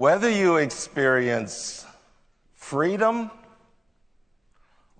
Whether you experience freedom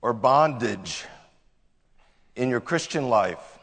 or bondage in your Christian life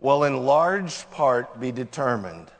will in large part be determined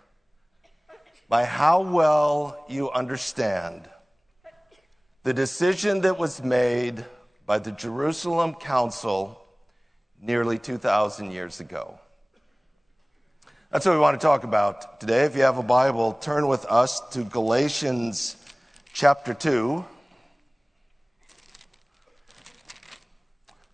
by how well you understand the decision that was made by the Jerusalem Council nearly 2,000 years ago. That's what we want to talk about today. If you have a Bible, turn with us to Galatians chapter 2.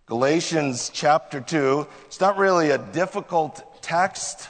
Galatians chapter 2. It's not really a difficult text.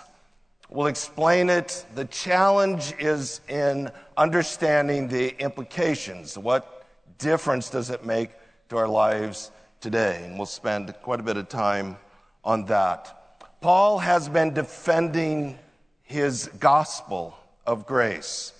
We'll explain it. The challenge is in understanding the implications. What difference does it make to our lives today? And we'll spend quite a bit of time on that. Paul has been defending his gospel of grace,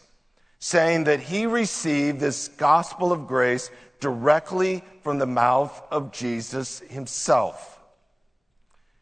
saying that he received this gospel of grace directly from the mouth of Jesus himself.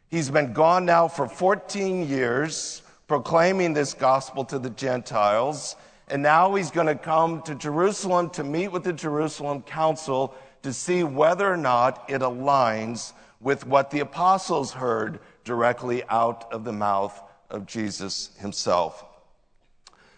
He's been gone now for 14 years, proclaiming this gospel to the Gentiles, and now he's going to come to Jerusalem to meet with the Jerusalem council to see whether or not it aligns with what the apostles heard directly out of the mouth of Jesus himself.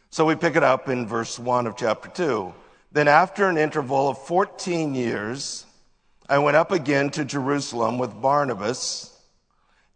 So we pick it up in verse 1 of chapter 2. Then, after an interval of 14 years, I went up again to Jerusalem with Barnabas,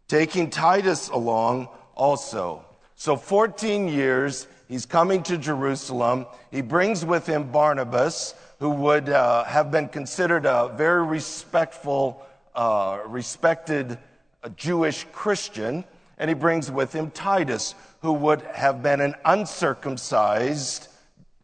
taking Titus along also. So, 14 years, he's coming to Jerusalem. He brings with him Barnabas, who would uh, have been considered a very respectful, uh, respected a Jewish Christian, and he brings with him Titus, who would have been an uncircumcised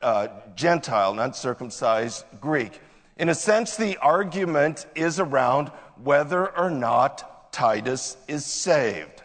uh, Gentile, an uncircumcised Greek. In a sense, the argument is around whether or not Titus is saved.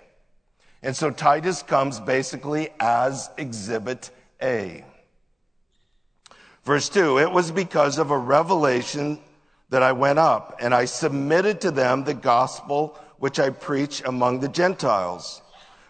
And so Titus comes basically as exhibit A. Verse 2 It was because of a revelation that I went up, and I submitted to them the gospel which I preach among the Gentiles.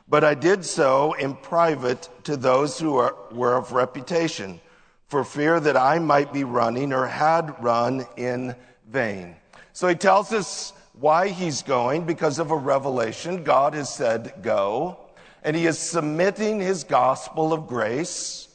But I did so in private to those who were of reputation, for fear that I might be running or had run in vain. So he tells us why he's going because of a revelation. God has said, Go. And he is submitting his gospel of grace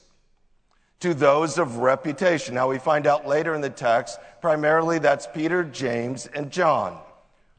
to those of reputation. Now we find out later in the text, primarily that's Peter, James, and John.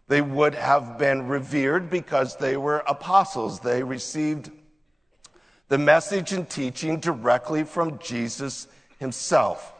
They would have been revered because they were apostles. They received the message and teaching directly from Jesus himself.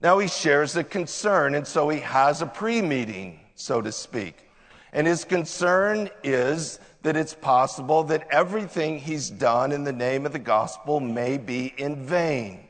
Now he shares a concern, and so he has a pre meeting, so to speak. And his concern is that it's possible that everything he's done in the name of the gospel may be in vain.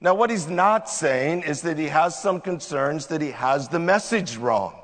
Now, what he's not saying is that he has some concerns that he has the message wrong.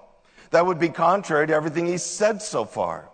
That would be contrary to everything he's said so far.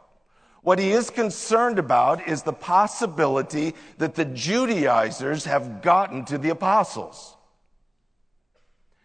What he is concerned about is the possibility that the Judaizers have gotten to the apostles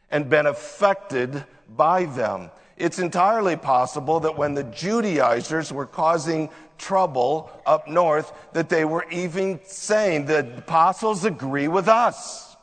and been affected by them. It's entirely possible that when the Judaizers were causing trouble up north, that they were even saying the apostles agree with us.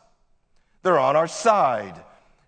They're on our side.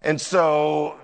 And so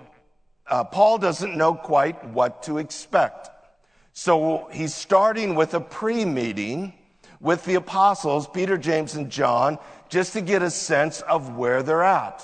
uh, Paul doesn't know quite what to expect. So he's starting with a pre meeting with the apostles, Peter, James, and John, just to get a sense of where they're at.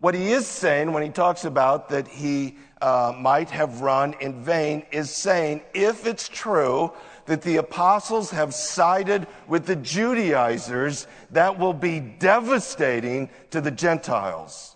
What he is saying when he talks about that he uh, might have run in vain is saying, if it's true that the apostles have sided with the Judaizers, that will be devastating to the Gentiles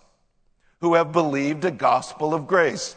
who have believed a gospel of grace.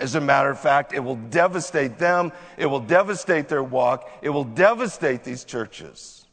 As a matter of fact, it will devastate them. It will devastate their walk. It will devastate these churches.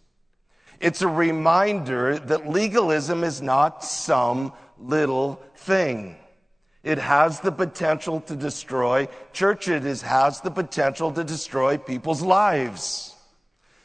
It's a reminder that legalism is not some little thing. It has the potential to destroy churches. It has the potential to destroy people's lives.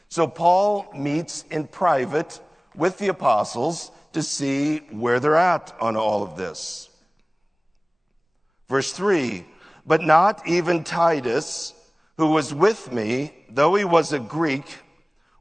So Paul meets in private with the apostles to see where they're at on all of this. Verse 3 But not even Titus, who was with me, though he was a Greek,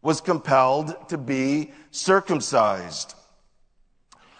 was compelled to be circumcised.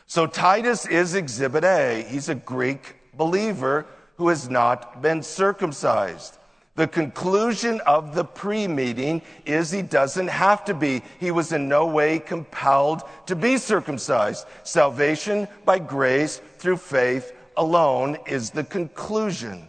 So Titus is exhibit A. He's a Greek believer who has not been circumcised. The conclusion of the pre meeting is he doesn't have to be. He was in no way compelled to be circumcised. Salvation by grace through faith alone is the conclusion.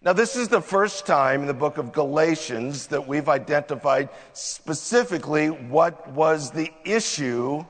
Now, this is the first time in the book of Galatians that we've identified specifically what was the issue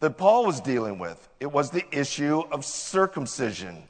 that Paul was dealing with. It was the issue of circumcision.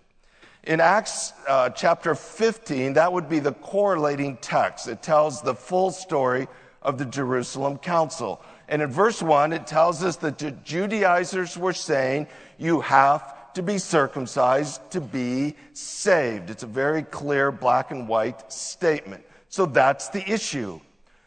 In Acts uh, chapter 15, that would be the correlating text. It tells the full story of the Jerusalem Council. And in verse 1, it tells us that the Judaizers were saying, You have to be circumcised to be saved. It's a very clear black and white statement. So that's the issue.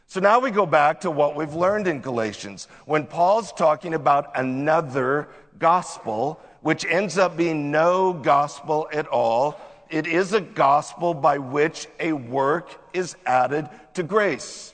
So now we go back to what we've learned in Galatians. When Paul's talking about another gospel, which ends up being no gospel at all. It is a gospel by which a work is added to grace.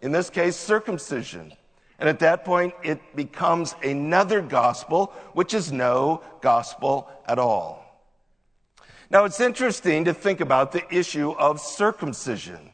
In this case, circumcision. And at that point, it becomes another gospel, which is no gospel at all. Now, it's interesting to think about the issue of circumcision.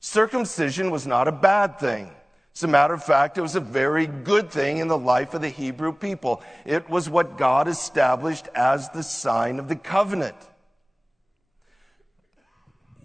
Circumcision was not a bad thing. As a matter of fact, it was a very good thing in the life of the Hebrew people. It was what God established as the sign of the covenant.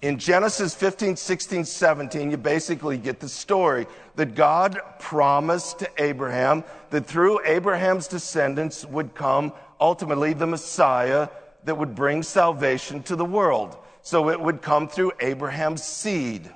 In Genesis 15, 16, 17, you basically get the story that God promised to Abraham that through Abraham's descendants would come ultimately the Messiah that would bring salvation to the world. So it would come through Abraham's seed.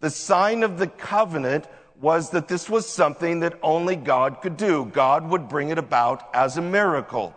The sign of the covenant was that this was something that only God could do. God would bring it about as a miracle.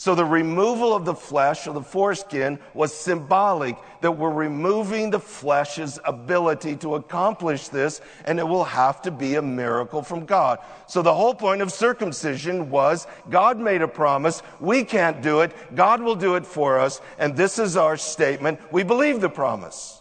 So the removal of the flesh or the foreskin was symbolic that we're removing the flesh's ability to accomplish this and it will have to be a miracle from God. So the whole point of circumcision was God made a promise. We can't do it. God will do it for us. And this is our statement. We believe the promise.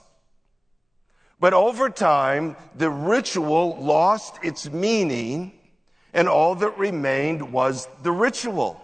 But over time, the ritual lost its meaning, and all that remained was the ritual.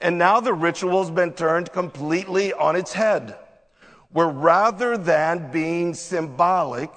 And now the ritual has been turned completely on its head, where rather than being symbolic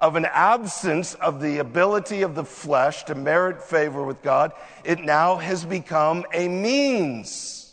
of an absence of the ability of the flesh to merit favor with God, it now has become a means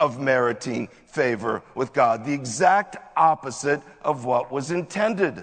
of meriting favor with God, the exact opposite of what was intended.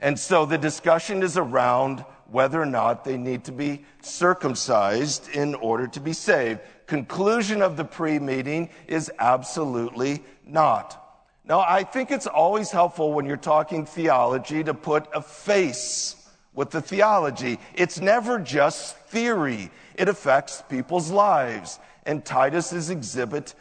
And so the discussion is around whether or not they need to be circumcised in order to be saved. Conclusion of the pre meeting is absolutely not. Now, I think it's always helpful when you're talking theology to put a face with the theology. It's never just theory, it affects people's lives and Titus is exhibit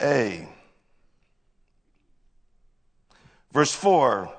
A. Verse 4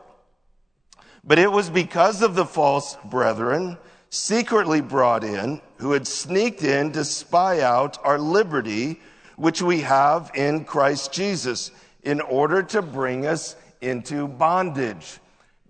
But it was because of the false brethren, secretly brought in, who had sneaked in to spy out our liberty, which we have in Christ Jesus, in order to bring us into bondage.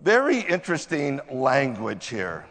Very interesting language here.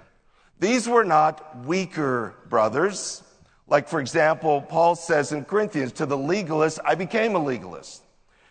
These were not weaker brothers. Like, for example, Paul says in Corinthians, to the legalist, I became a legalist.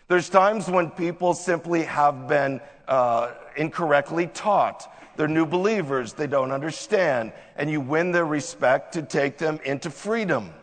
There's times when people simply have been uh, incorrectly taught. They're new believers, they don't understand, and you win their respect to take them into freedom.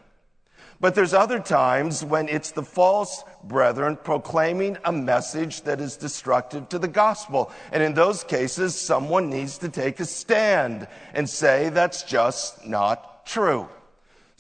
But there's other times when it's the false brethren proclaiming a message that is destructive to the gospel. And in those cases, someone needs to take a stand and say that's just not true.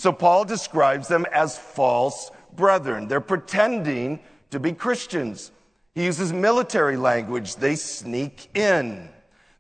So Paul describes them as false brethren. They're pretending to be Christians. He uses military language. They sneak in.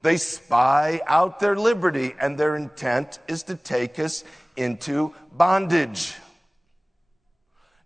They spy out their liberty, and their intent is to take us into bondage.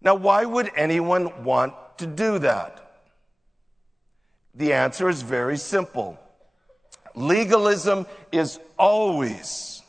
Now, why would anyone want to do that? The answer is very simple. Legalism is always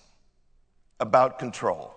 about control.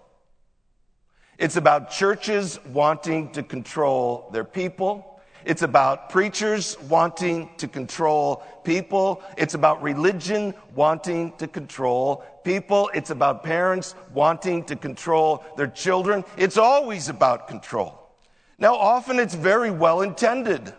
It's about churches wanting to control their people. It's about preachers wanting to control people. It's about religion wanting to control people. It's about parents wanting to control their children. It's always about control. Now, often it's very well intended,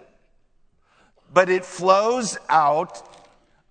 but it flows out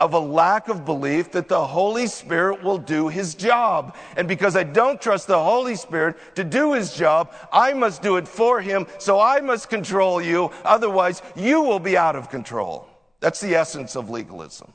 of a lack of belief that the Holy Spirit will do his job. And because I don't trust the Holy Spirit to do his job, I must do it for him, so I must control you, otherwise you will be out of control. That's the essence of legalism.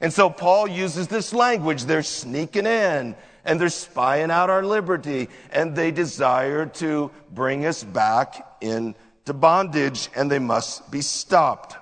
And so Paul uses this language. They're sneaking in and they're spying out our liberty and they desire to bring us back into bondage and they must be stopped.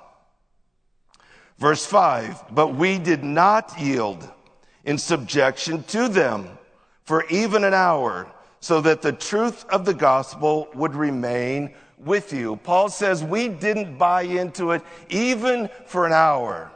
Verse 5 But we did not yield in subjection to them for even an hour, so that the truth of the gospel would remain with you. Paul says we didn't buy into it even for an hour.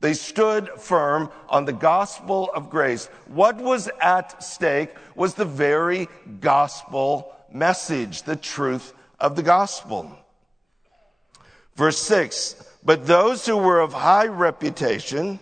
They stood firm on the gospel of grace. What was at stake was the very gospel message, the truth of the gospel. Verse 6 but those who were of high reputation,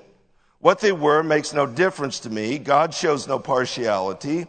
what they were makes no difference to me. God shows no partiality.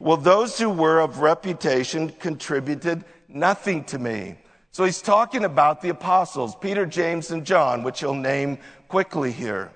Well, those who were of reputation contributed nothing to me. So he's talking about the apostles, Peter, James, and John, which he'll name quickly here,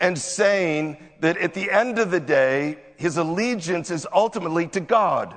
and saying that at the end of the day, his allegiance is ultimately to God.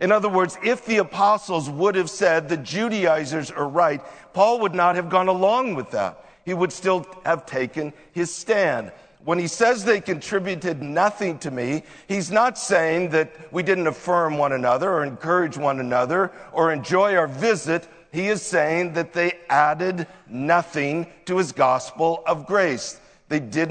In other words, if the apostles would have said the Judaizers are right, Paul would not have gone along with that. He would still have taken his stand. When he says they contributed nothing to me, he's not saying that we didn't affirm one another or encourage one another or enjoy our visit. He is saying that they added nothing to his gospel of grace. They did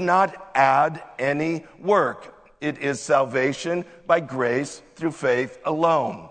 not add any work. It is salvation by grace through faith alone.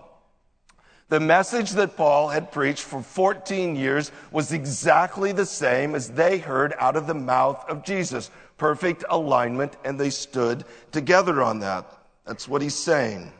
The message that Paul had preached for 14 years was exactly the same as they heard out of the mouth of Jesus. Perfect alignment, and they stood together on that. That's what he's saying.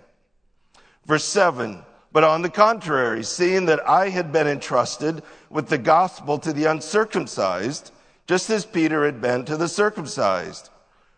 Verse 7 But on the contrary, seeing that I had been entrusted with the gospel to the uncircumcised, just as Peter had been to the circumcised.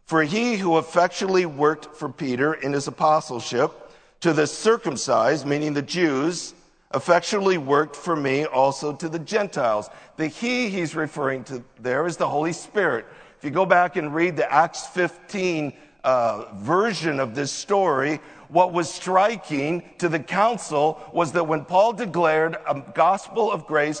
For he who effectually worked for Peter in his apostleship to the circumcised, meaning the Jews, effectually worked for me also to the Gentiles. The he he's referring to there is the Holy Spirit. If you go back and read the Acts 15 uh, version of this story, what was striking to the council was that when Paul declared a gospel of grace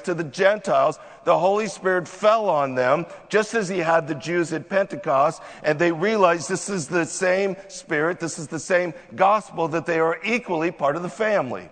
to the Gentiles, the Holy Spirit fell on them, just as he had the Jews at Pentecost, and they realized this is the same Spirit, this is the same gospel, that they are equally part of the family.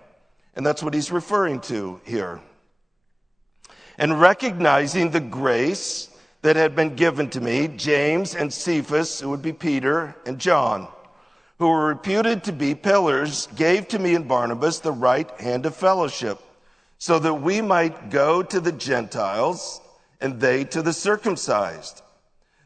And that's what he's referring to here. And recognizing the grace that had been given to me, James and Cephas, who would be Peter and John, who were reputed to be pillars, gave to me and Barnabas the right hand of fellowship, so that we might go to the Gentiles and they to the circumcised.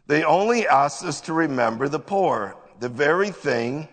They only asked us to remember the poor, the very thing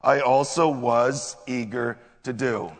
I also was eager to do.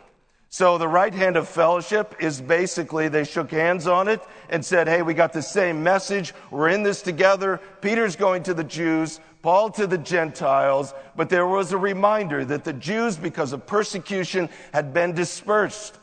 So the right hand of fellowship is basically they shook hands on it and said, Hey, we got the same message. We're in this together. Peter's going to the Jews, Paul to the Gentiles. But there was a reminder that the Jews, because of persecution, had been dispersed.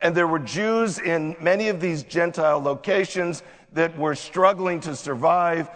And there were Jews in many of these Gentile locations that were struggling to survive.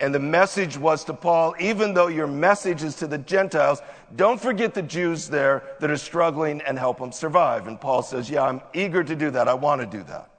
And the message was to Paul, even though your message is to the Gentiles, don't forget the Jews there that are struggling and help them survive. And Paul says, Yeah, I'm eager to do that. I want to do that.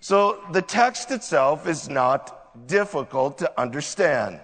So the text itself is not difficult to understand.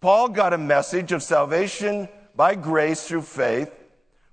Paul got a message of salvation by grace through faith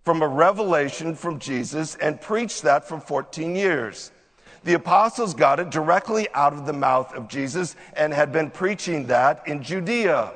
from a revelation from Jesus and preached that for 14 years. The apostles got it directly out of the mouth of Jesus and had been preaching that in Judea.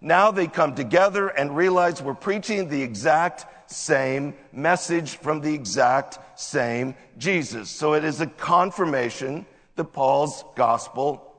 Now they come together and realize we're preaching the exact same message from the exact same Jesus. So it is a confirmation that Paul's gospel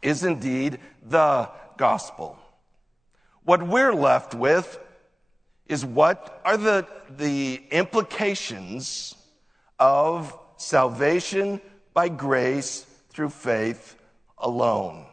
is indeed the gospel. What we're left with is what are the, the implications of salvation by grace through faith alone.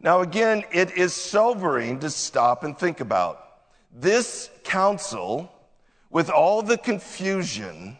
Now, again, it is sobering to stop and think about. This council, with all the confusion,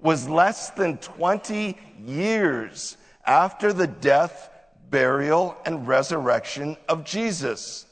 was less than 20 years after the death, burial, and resurrection of Jesus.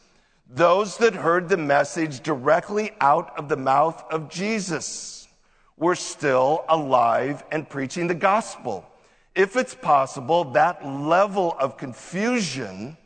Those that heard the message directly out of the mouth of Jesus were still alive and preaching the gospel. If it's possible, that level of confusion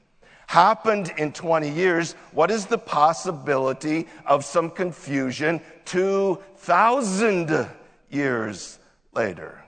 happened in 20 years. What is the possibility of some confusion 2,000 years later?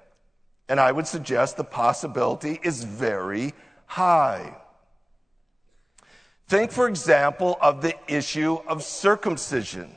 And I would suggest the possibility is very high. Think, for example, of the issue of circumcision.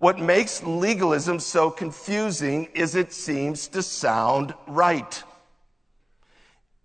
What makes legalism so confusing is it seems to sound right.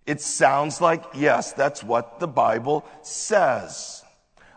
It sounds like, yes, that's what the Bible says.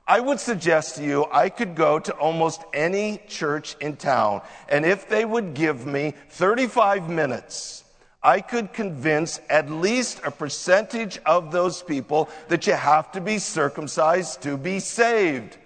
I would suggest to you I could go to almost any church in town, and if they would give me 35 minutes, I could convince at least a percentage of those people that you have to be circumcised to be saved.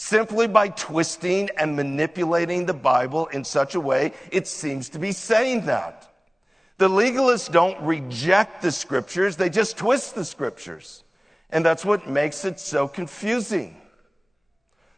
Simply by twisting and manipulating the Bible in such a way, it seems to be saying that. The legalists don't reject the scriptures, they just twist the scriptures. And that's what makes it so confusing.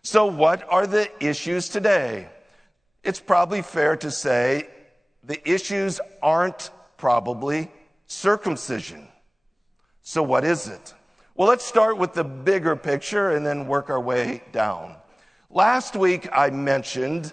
So, what are the issues today? It's probably fair to say the issues aren't probably circumcision. So, what is it? Well, let's start with the bigger picture and then work our way down. Last week, I mentioned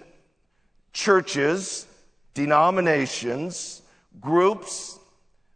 churches, denominations, groups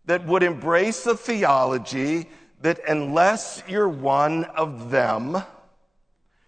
that would embrace a theology that unless you're one of them,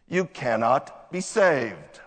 you cannot be saved.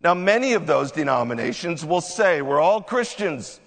Now, many of those denominations will say, We're all Christians.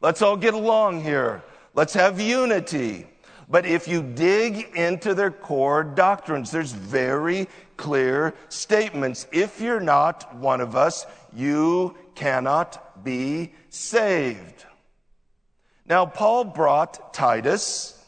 Let's all get along here. Let's have unity. But if you dig into their core doctrines, there's very clear statements. If you're not one of us, you cannot be saved. Now, Paul brought Titus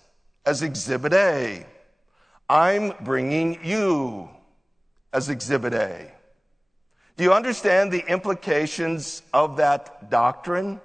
as exhibit A. I'm bringing you as exhibit A. Do you understand the implications of that doctrine?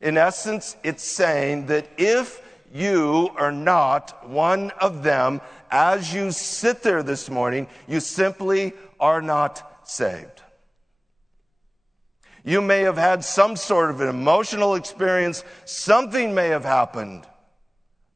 In essence, it's saying that if you are not one of them, as you sit there this morning, you simply are not saved. You may have had some sort of an emotional experience, something may have happened,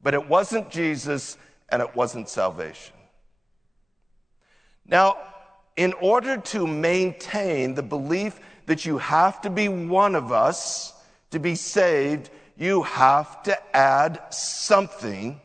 but it wasn't Jesus and it wasn't salvation. Now, in order to maintain the belief that you have to be one of us to be saved, you have to add something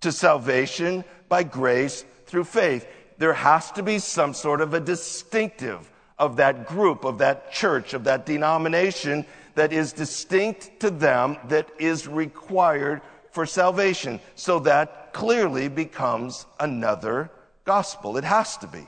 to salvation by grace through faith. There has to be some sort of a distinctive of that group, of that church, of that denomination that is distinct to them, that is required for salvation. So that clearly becomes another gospel. It has to be.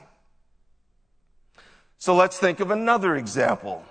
So let's think of another example.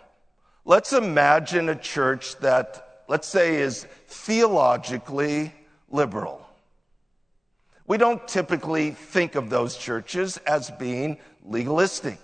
Let's imagine a church that, let's say, is theologically liberal. We don't typically think of those churches as being legalistic.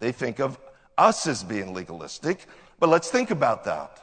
They think of us as being legalistic, but let's think about that.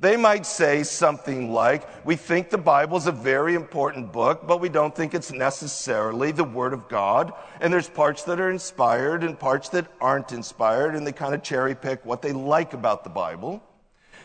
They might say something like, We think the Bible is a very important book, but we don't think it's necessarily the Word of God. And there's parts that are inspired and parts that aren't inspired, and they kind of cherry pick what they like about the Bible.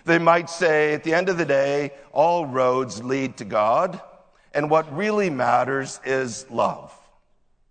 They might say, At the end of the day, all roads lead to God, and what really matters is love,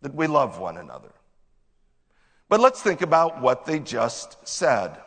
that we love one another. But let's think about what they just said.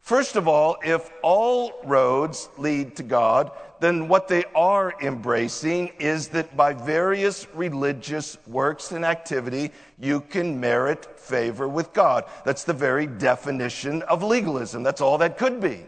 First of all, if all roads lead to God, then what they are embracing is that by various religious works and activity, you can merit favor with God. That's the very definition of legalism. That's all that could be.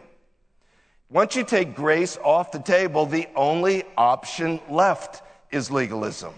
Once you take grace off the table, the only option left is legalism.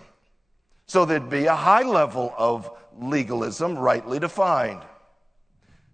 So there'd be a high level of legalism, rightly defined.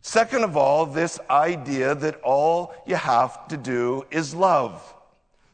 Second of all, this idea that all you have to do is love.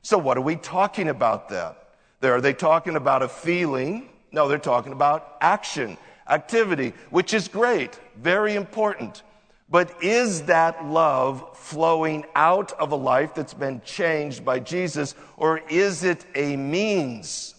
So, what are we talking about then? There, are they talking about a feeling? No, they're talking about action, activity, which is great, very important. But is that love flowing out of a life that's been changed by Jesus, or is it a means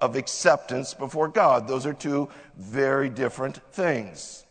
of acceptance before God? Those are two very different things.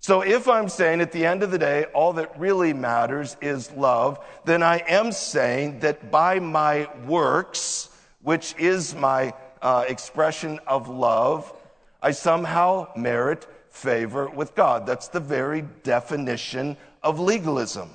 So if I'm saying at the end of the day, all that really matters is love, then I am saying that by my works, which is my uh, expression of love, I somehow merit favor with God. That's the very definition of legalism.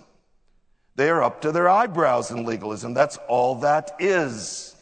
They are up to their eyebrows in legalism. That's all that is.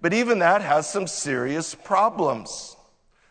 But even that has some serious problems.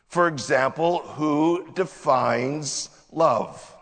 For example, who defines love?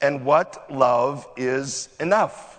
And what love is enough?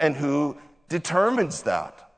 And who determines that?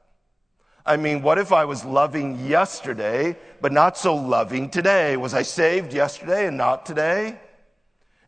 I mean, what if I was loving yesterday, but not so loving today? Was I saved yesterday and not today?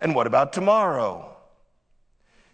And what about tomorrow?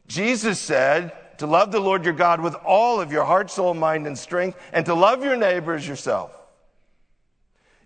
Jesus said to love the Lord your God with all of your heart, soul, mind, and strength, and to love your neighbor as yourself.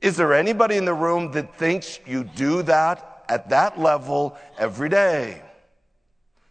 Is there anybody in the room that thinks you do that at that level every day?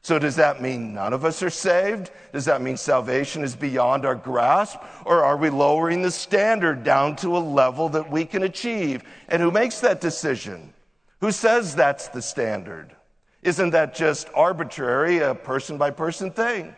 So, does that mean none of us are saved? Does that mean salvation is beyond our grasp? Or are we lowering the standard down to a level that we can achieve? And who makes that decision? Who says that's the standard? Isn't that just arbitrary, a person by person thing?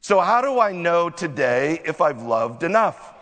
So, how do I know today if I've loved enough?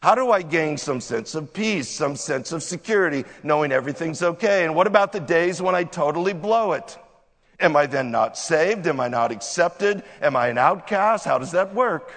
How do I gain some sense of peace, some sense of security, knowing everything's okay? And what about the days when I totally blow it? Am I then not saved? Am I not accepted? Am I an outcast? How does that work?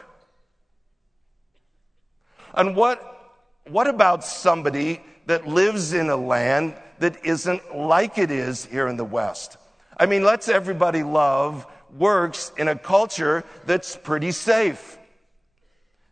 And what, what about somebody that lives in a land that isn't like it is here in the West? I mean, let's everybody love works in a culture that's pretty safe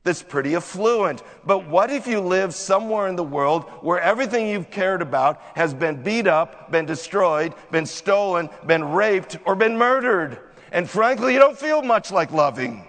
that's pretty affluent. But what if you live somewhere in the world where everything you've cared about has been beat up, been destroyed, been stolen, been raped, or been murdered? And frankly, you don't feel much like loving.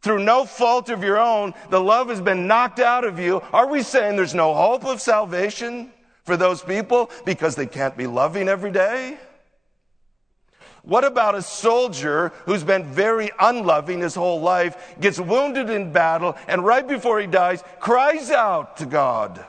Through no fault of your own, the love has been knocked out of you. Are we saying there's no hope of salvation for those people because they can't be loving every day? What about a soldier who's been very unloving his whole life, gets wounded in battle, and right before he dies, cries out to God?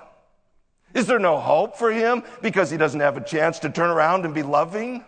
Is there no hope for him because he doesn't have a chance to turn around and be loving?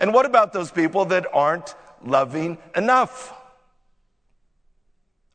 And what about those people that aren't loving enough?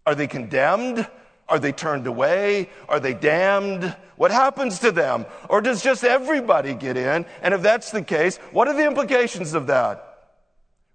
Are they condemned? Are they turned away? Are they damned? What happens to them? Or does just everybody get in? And if that's the case, what are the implications of that?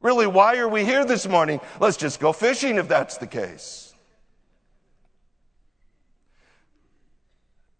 Really, why are we here this morning? Let's just go fishing if that's the case.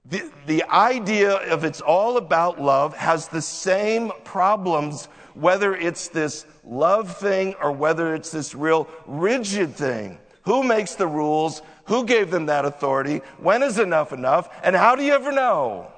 The, the idea of it's all about love has the same problems, whether it's this love thing or whether it's this real rigid thing. Who makes the rules? Who gave them that authority? When is enough enough? And how do you ever know?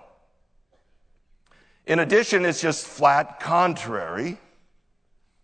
In addition, it's just flat contrary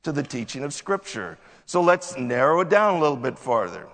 to the teaching of Scripture. So let's narrow it down a little bit farther.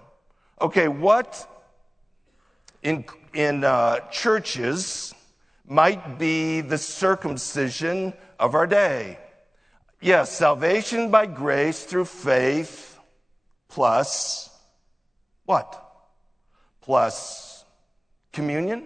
Okay, what in, in uh, churches might be the circumcision of our day? Yes, salvation by grace through faith plus what? Plus communion,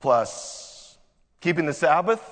plus keeping the Sabbath,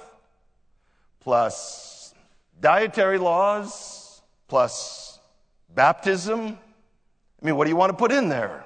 plus dietary laws, plus baptism. I mean, what do you want to put in there?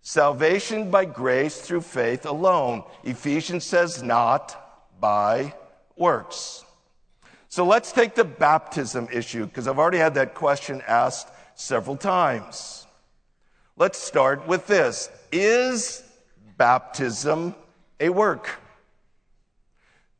Salvation by grace through faith alone. Ephesians says not by works. So let's take the baptism issue because I've already had that question asked several times. Let's start with this Is baptism a work?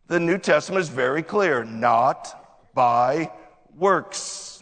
The New Testament is very clear not by works.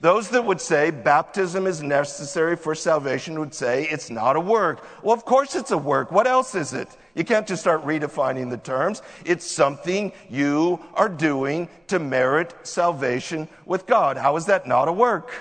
Those that would say baptism is necessary for salvation would say it's not a work. Well, of course it's a work. What else is it? You can't just start redefining the terms. It's something you are doing to merit salvation with God. How is that not a work?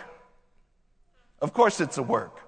Of course it's a work.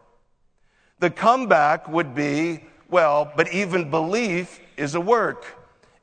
The comeback would be, well, but even belief is a work.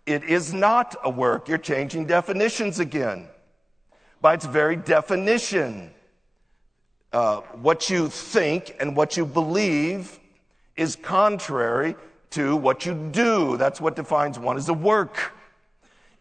It is not a work. You're changing definitions again. By its very definition, uh, what you think and what you believe is contrary to what you do. That's what defines one as a work.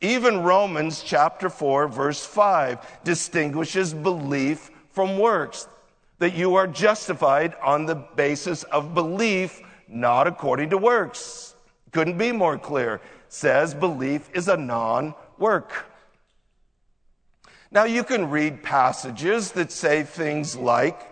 Even Romans chapter 4, verse 5 distinguishes belief from works, that you are justified on the basis of belief, not according to works. Couldn't be more clear says belief is a non work. Now, you can read passages that say things like,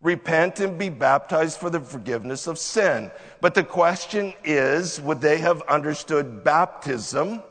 repent and be baptized for the forgiveness of sin. But the question is, would they have understood baptism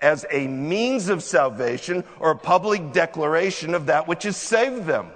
as a means of salvation or a public declaration of that which has saved them?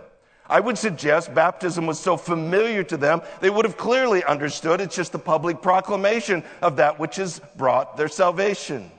I would suggest baptism was so familiar to them, they would have clearly understood it's just a public proclamation of that which has brought their salvation.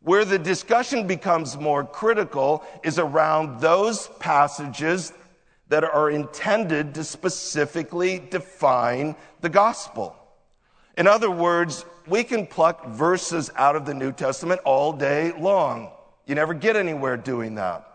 Where the discussion becomes more critical is around those passages that are intended to specifically define the gospel. In other words, we can pluck verses out of the New Testament all day long. You never get anywhere doing that.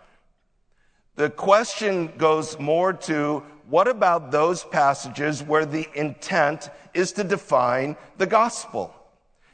The question goes more to what about those passages where the intent is to define the gospel?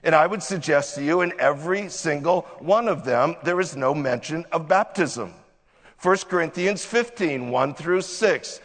And I would suggest to you in every single one of them, there is no mention of baptism. 1 Corinthians 15, 1 through 6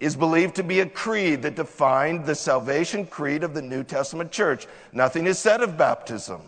is believed to be a creed that defined the salvation creed of the New Testament church. Nothing is said of baptism.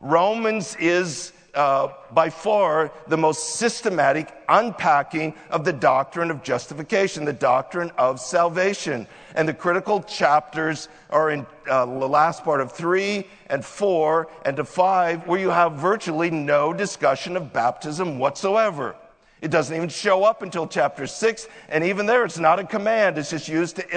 Romans is uh, by far the most systematic unpacking of the doctrine of justification, the doctrine of salvation. And the critical chapters are in uh, the last part of three and four and to five, where you have virtually no discussion of baptism whatsoever. It doesn't even show up until chapter six, and even there, it's not a command. It's just used to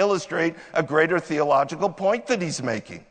illustrate a greater theological point that he's making.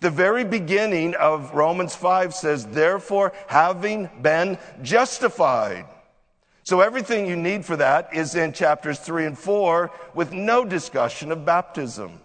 The very beginning of Romans 5 says, therefore, having been justified. So everything you need for that is in chapters 3 and 4 with no discussion of baptism.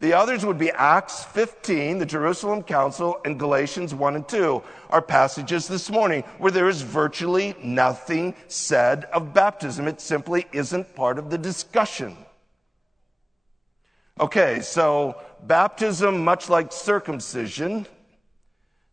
The others would be Acts 15, the Jerusalem Council, and Galatians 1 and 2, our passages this morning, where there is virtually nothing said of baptism. It simply isn't part of the discussion. Okay, so baptism, much like circumcision,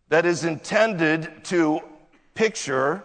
that is intended to picture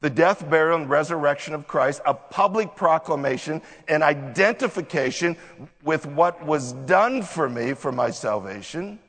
the death, burial, and resurrection of Christ, a public proclamation, an identification with what was done for me for my salvation,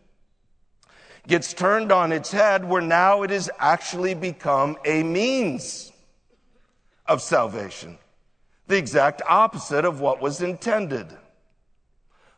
gets turned on its head where now it has actually become a means of salvation. The exact opposite of what was intended.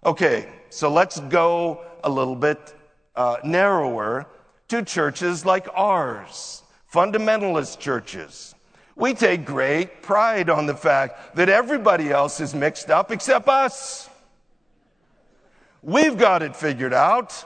Okay, so let's go a little bit uh, narrower to churches like ours, fundamentalist churches. We take great pride on the fact that everybody else is mixed up except us. We've got it figured out.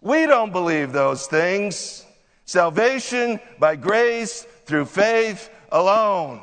We don't believe those things. Salvation by grace through faith alone.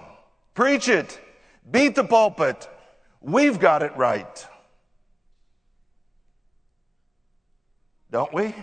Preach it. Beat the pulpit. We've got it right. Don't we?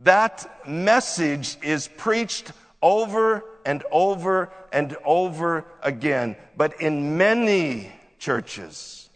That message is preached over and over and over again, but in many churches.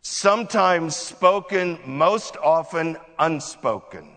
Sometimes spoken, most often unspoken.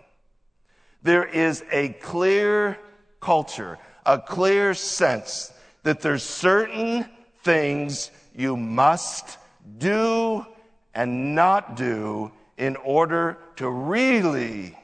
There is a clear culture, a clear sense that there's certain things you must do and not do in order to really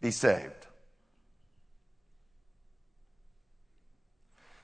be saved.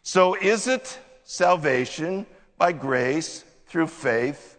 So, is it salvation by grace through faith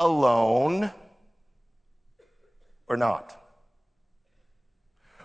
alone or not?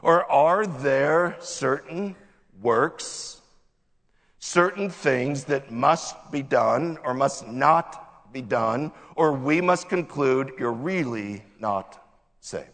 Or are there certain works, certain things that must be done or must not be done, or we must conclude you're really not saved.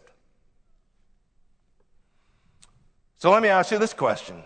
So let me ask you this question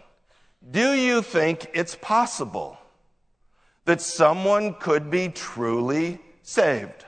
Do you think it's possible that someone could be truly saved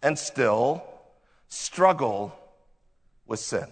and still struggle with sin?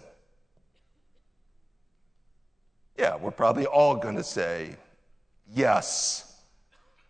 Yeah, we're probably all going to say, Yes,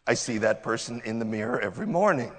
I see that person in the mirror every morning.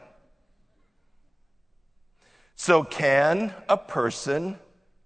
So, can a person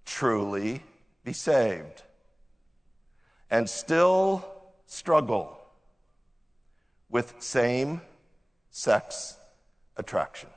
truly be saved and still struggle with same sex attraction?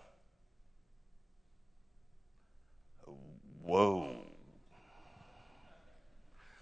Whoa.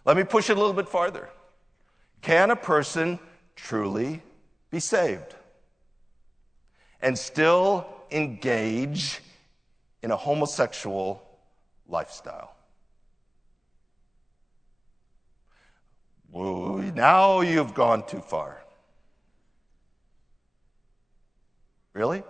Let me push it a little bit farther. Can a person truly be saved and still engage in a homosexual lifestyle? Whoa, now you've gone too far. Really?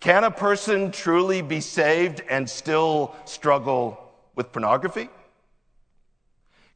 Can a person truly be saved and still struggle with pornography?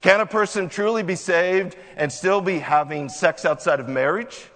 Can a person truly be saved and still be having sex outside of marriage?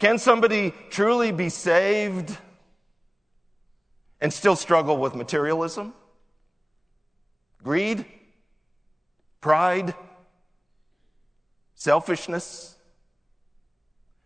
Can somebody truly be saved and still struggle with materialism, greed, pride, selfishness,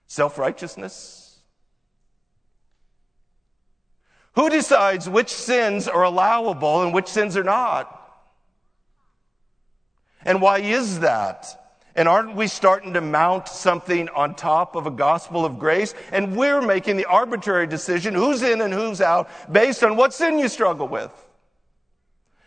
self righteousness? Who decides which sins are allowable and which sins are not? And why is that? And aren't we starting to mount something on top of a gospel of grace? And we're making the arbitrary decision who's in and who's out based on what sin you struggle with.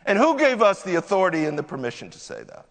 And who gave us the authority and the permission to say that?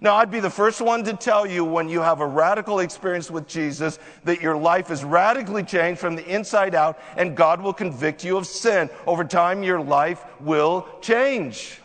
Now, I'd be the first one to tell you when you have a radical experience with Jesus that your life is radically changed from the inside out and God will convict you of sin. Over time, your life will change.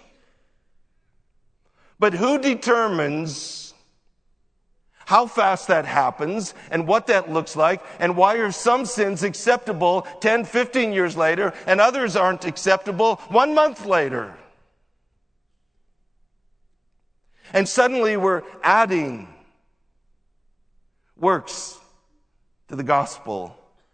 But who determines how fast that happens and what that looks like and why are some sins acceptable 10, 15 years later and others aren't acceptable one month later? And suddenly we're adding works to the gospel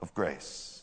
of grace.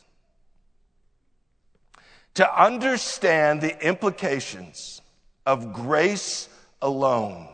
To understand the implications of grace alone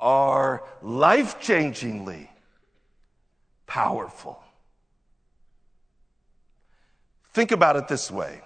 are life changingly powerful. Think about it this way.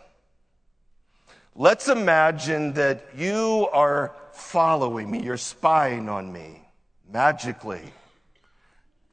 Let's imagine that you are following me, you're spying on me magically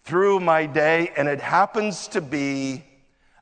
through my day, and it happens to be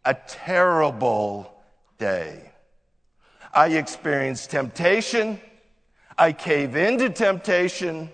a terrible day. I experience temptation. I cave into temptation.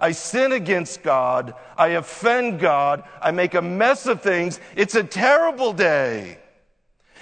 I sin against God. I offend God. I make a mess of things. It's a terrible day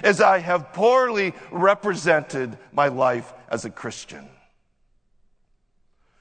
as I have poorly represented my life as a Christian.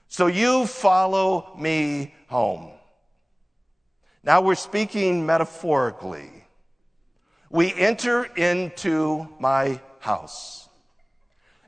So you follow me home. Now we're speaking metaphorically. We enter into my house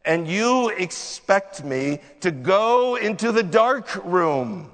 and you expect me to go into the dark room.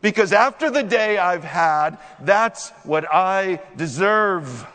Because after the day I've had, that's what I deserve.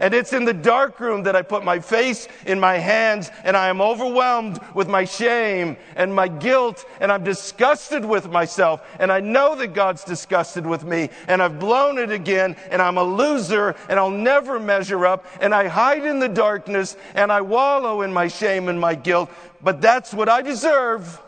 And it's in the dark room that I put my face in my hands and I am overwhelmed with my shame and my guilt and I'm disgusted with myself and I know that God's disgusted with me and I've blown it again and I'm a loser and I'll never measure up and I hide in the darkness and I wallow in my shame and my guilt, but that's what I deserve.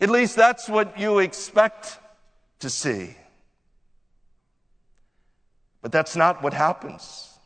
At least that's what you expect to see. But that's not what happens.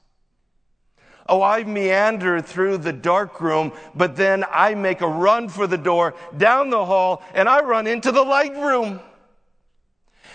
Oh, I meander through the dark room, but then I make a run for the door, down the hall, and I run into the light room.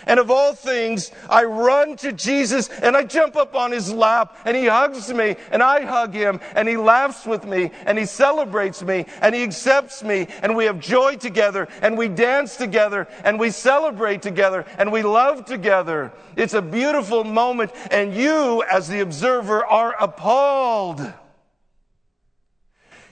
And of all things, I run to Jesus and I jump up on his lap and he hugs me and I hug him and he laughs with me and he celebrates me and he accepts me and we have joy together and we dance together and we celebrate together and we love together. It's a beautiful moment and you as the observer are appalled.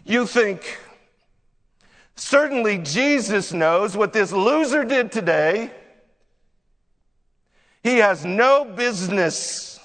You think, certainly Jesus knows what this loser did today. He has no business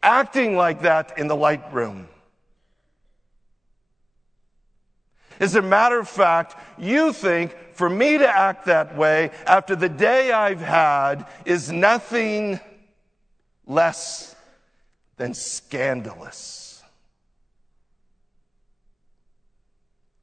acting like that in the light room. As a matter of fact, you think for me to act that way after the day I've had is nothing less than scandalous.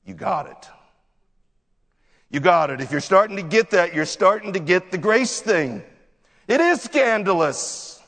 You got it. You got it. If you're starting to get that, you're starting to get the grace thing. It is scandalous.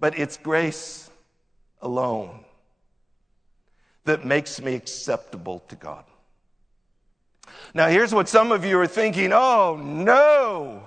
But it's grace alone that makes me acceptable to God. Now, here's what some of you are thinking oh, no.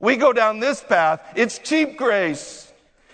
We go down this path. It's cheap grace.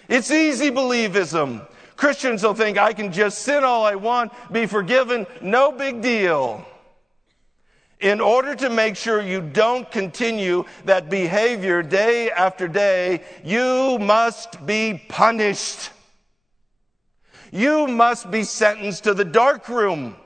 It's easy believism. Christians will think I can just sin all I want, be forgiven, no big deal in order to make sure you don't continue that behavior day after day, you must be punished. You must be sentenced to the dark room.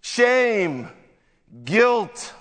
Shame, guilt,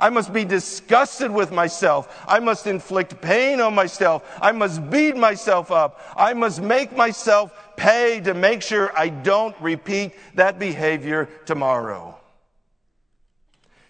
I must be disgusted with myself. I must inflict pain on myself. I must beat myself up. I must make myself pay to make sure I don't repeat that behavior tomorrow.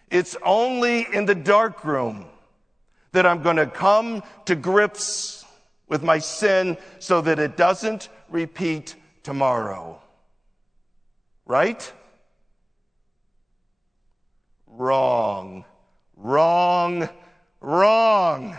It's only in the dark room that I'm going to come to grips with my sin so that it doesn't repeat tomorrow. Right? Wrong. Wrong, wrong.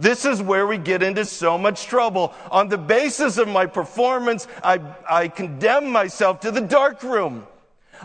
This is where we get into so much trouble. On the basis of my performance, I, I condemn myself to the dark room.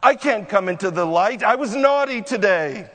I can't come into the light. I was naughty today.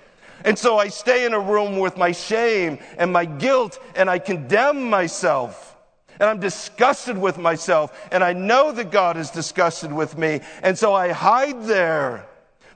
And so I stay in a room with my shame and my guilt and I condemn myself. And I'm disgusted with myself and I know that God is disgusted with me. And so I hide there.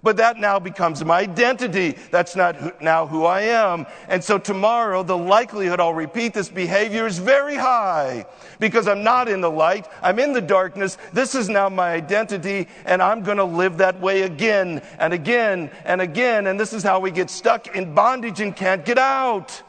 But that now becomes my identity. That's not now who I am. And so tomorrow, the likelihood I'll repeat this behavior is very high because I'm not in the light. I'm in the darkness. This is now my identity and I'm going to live that way again and again and again. And this is how we get stuck in bondage and can't get out.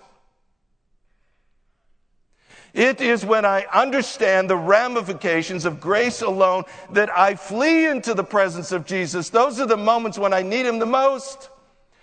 It is when I understand the ramifications of grace alone that I flee into the presence of Jesus. Those are the moments when I need Him the most.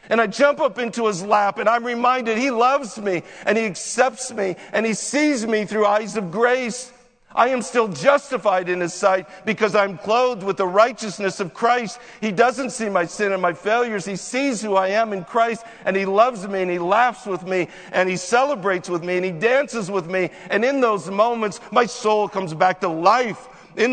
And I jump up into his lap and I'm reminded he loves me and he accepts me and he sees me through eyes of grace. I am still justified in his sight because I'm clothed with the righteousness of Christ. He doesn't see my sin and my failures. He sees who I am in Christ and he loves me and he laughs with me and he celebrates with me and he dances with me. And in those moments, my soul comes back to life in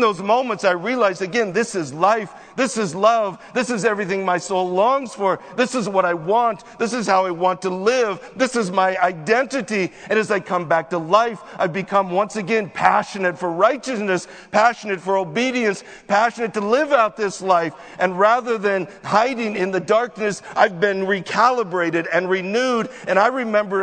those moments, I realized again, this is life. This is love. This is everything my soul longs for. This is what I want. This is how I want to live. This is my identity. And as I come back to life, I become once again passionate for righteousness, passionate for obedience, passionate to live out this life. And rather than hiding in the darkness, I've been recalibrated and renewed. And I remember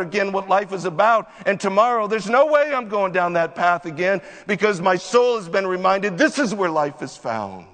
again what life is about. And tomorrow, there's no way I'm going down that path again because my soul has been reminded reminded this is where life is found.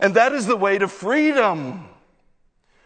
And that is the way to freedom.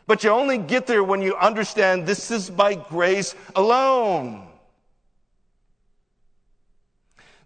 But you only get there when you understand this is by grace alone.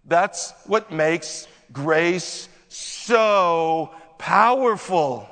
That's what makes grace so powerful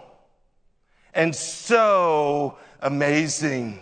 and so amazing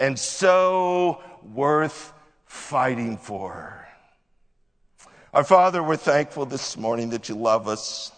and so worth fighting for. Our Father, we're thankful this morning that you love us.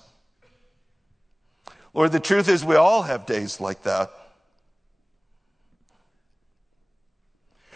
Lord, the truth is we all have days like that.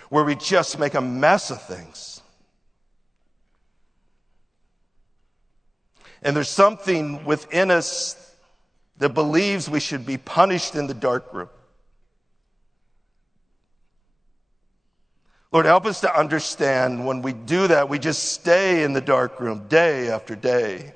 Where we just make a mess of things. And there's something within us that believes we should be punished in the dark room. Lord, help us to understand when we do that, we just stay in the dark room day after day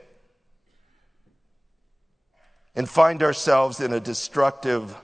and find ourselves in a destructive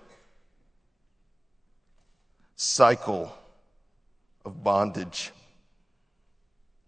cycle of bondage.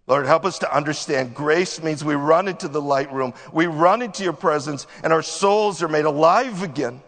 Lord, help us to understand grace means we run into the light room, we run into your presence, and our souls are made alive again.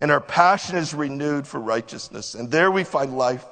And our passion is renewed for righteousness. And there we find life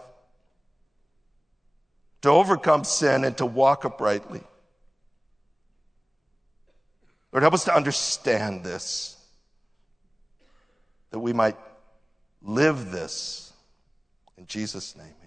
to overcome sin and to walk uprightly. Lord, help us to understand this, that we might live this. In Jesus' name.